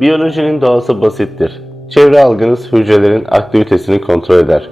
Biyolojinin doğası basittir. Çevre algınız hücrelerin aktivitesini kontrol eder.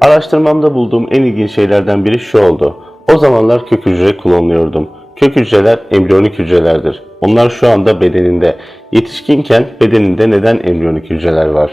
Araştırmamda bulduğum en ilginç şeylerden biri şu oldu. O zamanlar kök hücre klonluyordum. Kök hücreler embriyonik hücrelerdir. Onlar şu anda bedeninde. Yetişkinken bedeninde neden embriyonik hücreler var?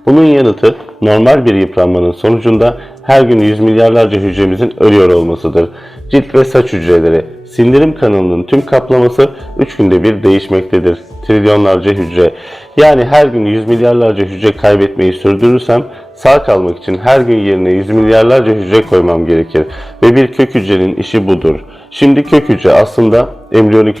Bunun yanıtı normal bir yıpranmanın sonucunda her gün yüz milyarlarca hücremizin ölüyor olmasıdır. Cilt ve saç hücreleri, sindirim kanalının tüm kaplaması 3 günde bir değişmektedir. Trilyonlarca hücre. Yani her gün yüz milyarlarca hücre kaybetmeyi sürdürürsem sağ kalmak için her gün yerine yüz milyarlarca hücre koymam gerekir. Ve bir kök hücrenin işi budur. Şimdi kök hücre aslında embriyonik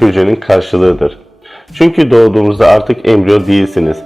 hücrenin karşılığıdır. Çünkü doğduğunuzda artık embriyo değilsiniz.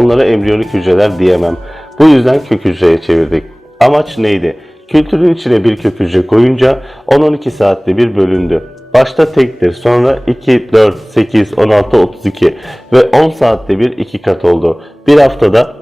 Onlara embriyonik hücreler diyemem. Bu yüzden kök hücreye çevirdik. Amaç neydi? Kültürün içine bir kök hücre koyunca 10-12 saatte bir bölündü. Başta tektir, sonra 2, 4, 8, 16, 32 ve 10 saatte bir iki kat oldu. Bir haftada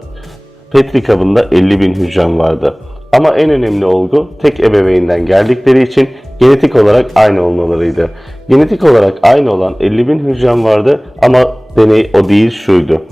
Petri kabında 50 bin hücrem vardı. Ama en önemli olgu tek ebeveynden geldikleri için genetik olarak aynı olmalarıydı. Genetik olarak aynı olan 50 bin hücrem vardı ama deney o değil şuydu.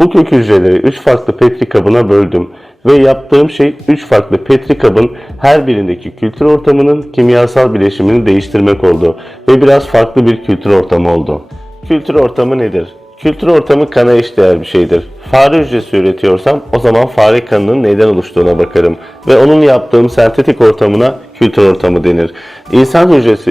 Bu kök hücreleri 3 farklı Petri kabına böldüm ve yaptığım şey 3 farklı Petri kabın her birindeki kültür ortamının kimyasal bileşimini değiştirmek oldu ve biraz farklı bir kültür ortamı oldu. Kültür ortamı nedir? Kültür ortamı kana eşdeğer bir şeydir. Fare hücresi üretiyorsam o zaman fare kanının neyden oluştuğuna bakarım ve onun yaptığım sentetik ortamına kültür ortamı denir. İnsan hücresi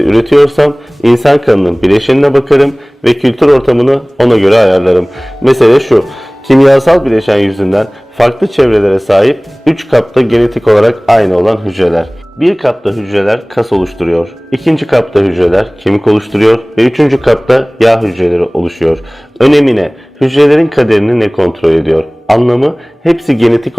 üretiyorsam insan kanının bileşenine bakarım ve kültür ortamını ona göre ayarlarım. Mesele şu, kimyasal bileşen yüzünden farklı çevrelere sahip 3 kapta genetik olarak aynı olan hücreler. Bir kapta hücreler kas oluşturuyor, ikinci kapta hücreler kemik oluşturuyor ve üçüncü kapta yağ hücreleri oluşuyor. Önemi ne? Hücrelerin kaderini ne kontrol ediyor? Anlamı hepsi genetik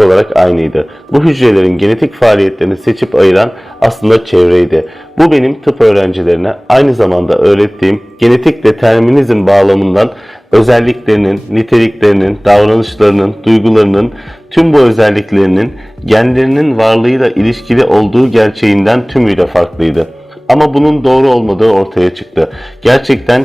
olarak aynıydı. Bu hücrelerin genetik faaliyetlerini seçip ayıran aslında çevreydi. Bu benim tıp öğrencilerine aynı zamanda öğrettiğim genetik determinizm bağlamından özelliklerinin, niteliklerinin, davranışlarının, duygularının, tüm bu özelliklerinin genlerinin varlığıyla ilişkili olduğu gerçeğinden tümüyle farklıydı. Ama bunun doğru olmadığı ortaya çıktı. Gerçekten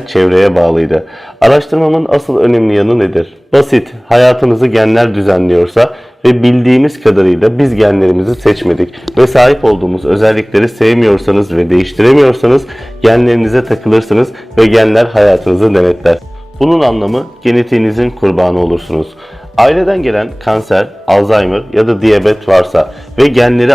çevreye bağlıydı. Araştırmamın asıl önemli yanı nedir? Basit, hayatınızı genler düzenliyorsa ve bildiğimiz kadarıyla biz genlerimizi seçmedik ve sahip olduğumuz özellikleri sevmiyorsanız ve değiştiremiyorsanız genlerinize takılırsınız ve genler hayatınızı denetler. Bunun anlamı genetiğinizin kurbanı olursunuz. Aileden gelen kanser, Alzheimer ya da diyabet varsa ve genleri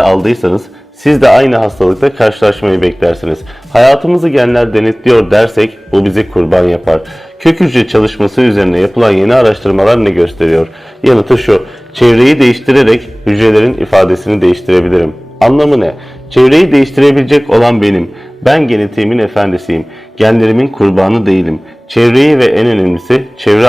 aldıysanız siz de aynı hastalıkla karşılaşmayı beklersiniz. Hayatımızı genler denetliyor dersek bu bizi kurban yapar. Kök hücre çalışması üzerine yapılan yeni araştırmalar ne gösteriyor? Yanıtı şu. Çevreyi değiştirerek hücrelerin ifadesini değiştirebilirim. Anlamı ne? Çevreyi değiştirebilecek olan benim. Ben genetiğimin efendisiyim. Genlerimin kurbanı değilim. Çevreyi ve en önemlisi çevre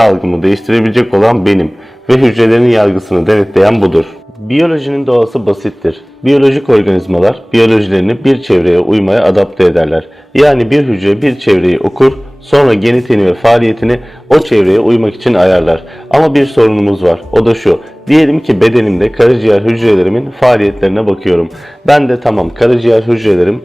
algımı değiştirebilecek olan benim ve hücrelerin yargısını denetleyen budur. Biyolojinin doğası basittir. Biyolojik organizmalar biyolojilerini bir çevreye uymaya adapte ederler. Yani bir hücre bir çevreyi okur, sonra genetiğini ve faaliyetini o çevreye uymak için ayarlar. Ama bir sorunumuz var. O da şu. Diyelim ki bedenimde karaciğer hücrelerimin faaliyetlerine bakıyorum. Ben de tamam karaciğer hücrelerim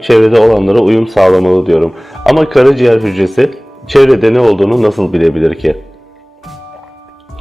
çevrede olanlara uyum sağlamalı diyorum. Ama karaciğer hücresi çevrede ne olduğunu nasıl bilebilir ki?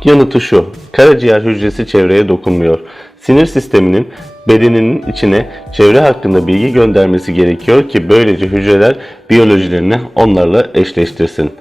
Yanıtı şu. Karaciğer hücresi çevreye dokunmuyor. Sinir sisteminin bedeninin içine çevre hakkında bilgi göndermesi gerekiyor ki böylece hücreler biyolojilerini onlarla eşleştirsin.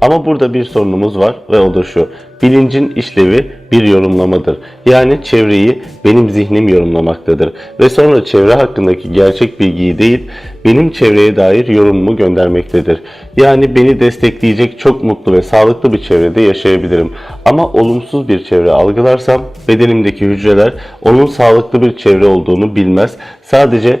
Ama burada bir sorunumuz var ve o da şu. Bilincin işlevi bir yorumlamadır. Yani çevreyi benim zihnim yorumlamaktadır. Ve sonra çevre hakkındaki gerçek bilgiyi değil, benim çevreye dair yorumumu göndermektedir. Yani beni destekleyecek çok mutlu ve sağlıklı bir çevrede yaşayabilirim. Ama olumsuz bir çevre algılarsam bedenimdeki hücreler onun sağlıklı bir çevre olduğunu bilmez. Sadece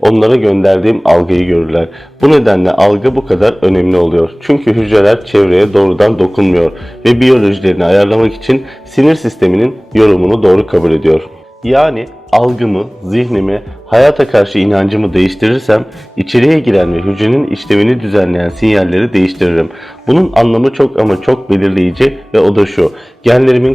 onlara gönderdiğim algıyı görürler. Bu nedenle algı bu kadar önemli oluyor. Çünkü hücreler çevreye doğrudan dokunmuyor ve biyolojilerini ayarlamak için sinir sisteminin yorumunu doğru kabul ediyor. Yani algımı, zihnimi, hayata karşı inancımı değiştirirsem içeriye giren ve hücrenin işlevini düzenleyen sinyalleri değiştiririm. Bunun anlamı çok ama çok belirleyici ve o da şu. Genlerimin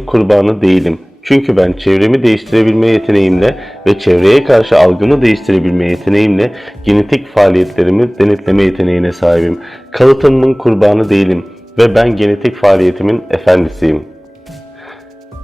kurbanı değilim. Çünkü ben çevremi değiştirebilme yeteneğimle ve çevreye karşı algımı değiştirebilme yeteneğimle genetik faaliyetlerimi denetleme yeteneğine sahibim. Kalıtımımın kurbanı değilim ve ben genetik faaliyetimin efendisiyim.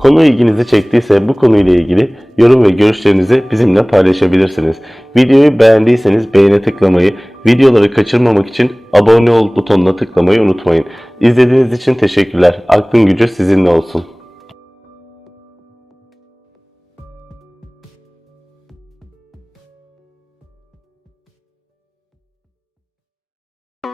Konu ilginizi çektiyse bu konuyla ilgili yorum ve görüşlerinizi bizimle paylaşabilirsiniz. Videoyu beğendiyseniz beğene tıklamayı, videoları kaçırmamak için abone ol butonuna tıklamayı unutmayın. İzlediğiniz için teşekkürler. Aklın gücü sizinle olsun.